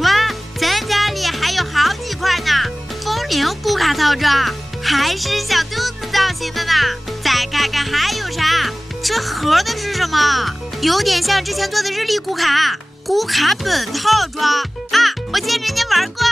哇，咱家里还有好几块呢。风铃咕卡套装，还是小兔子造型的呢。再看看还有啥？这盒的是什么？有点像之前做的日历咕卡，咕卡本套装。啊，我见人家玩过。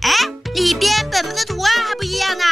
哎，里边本本的图案还不一样呢。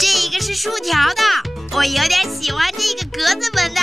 这一个是竖条的，我有点喜欢这个格子纹的。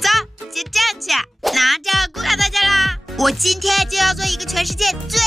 走，先上去，拿着咕卡到家啦。我今天就要做一个全世界最。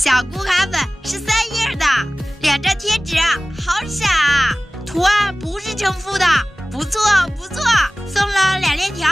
小咕卡粉是三页的，两张贴纸，好傻啊！图案不是重复的，不错不错，送了两链条。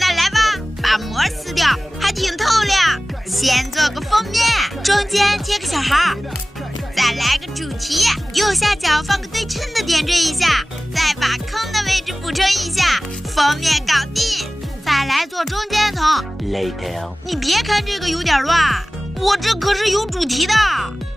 那来吧，把膜撕掉，还挺透亮。先做个封面，中间贴个小孩，再来个主题，右下角放个对称的点缀一下，再把坑的位置补充一下，封面搞定。再来做中间层。Later，你别看这个有点乱，我这可是有主题的。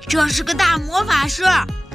这是个大魔法师，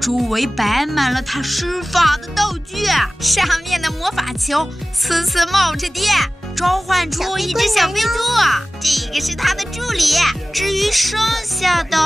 周围摆满了他施法的道具，上面的魔法球呲呲冒着电，召唤出一只小飞猪。这个是他的助理。至于剩下的，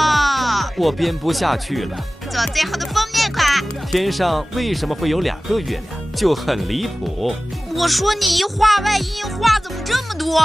我编不下去了。做最后的封面款。天上为什么会有两个月亮？就很离谱。我说你一画外音画怎么这么多？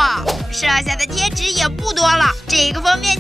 剩下的贴纸也不多了。这个封面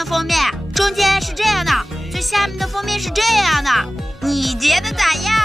的封面，中间是这样的，最下面的封面是这样的。你觉得咋样？